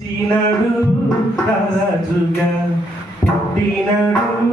పుట్టినడు రాజుగా పుట్టినడు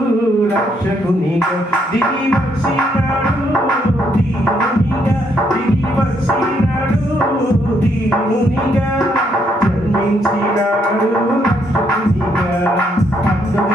రక్షకునిగా. దిగి వచ్చినాడు దీనునిగా దిగి వచ్చినాడు దీనునిగా జన్మించినాడు రక్షకునిగా. పండుగ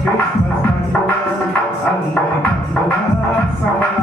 క్రిస్మస్ పండుగ అందరి పండుగ సమయ.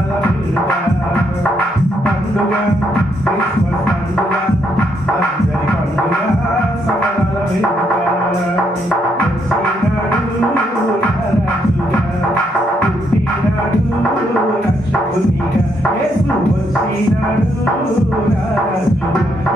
పుట్టినాడు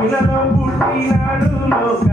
ఇలలో పుట్టినాడు లోక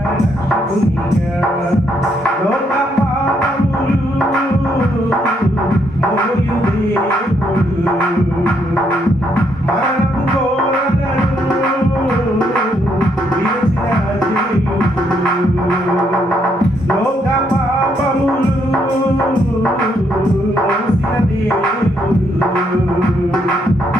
Thank you.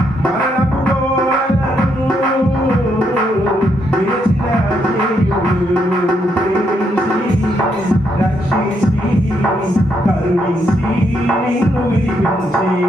Carlos, sim, Luiz, sim,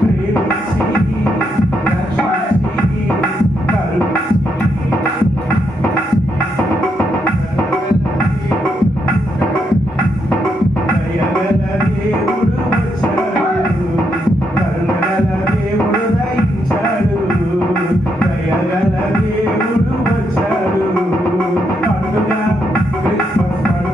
Preto, sim.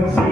but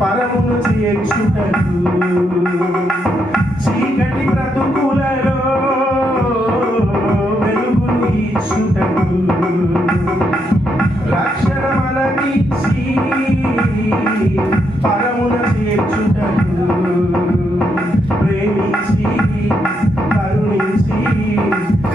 పరమును చేర్చుటకు చీకటి బ్రతుకులలో వెలుగును ఇచ్చుటకు రక్షణ మనకిచ్చి పరమున చేర్చుటకు ప్రేమించి కరుణించి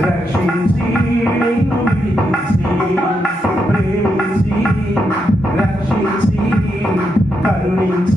రక్షించి means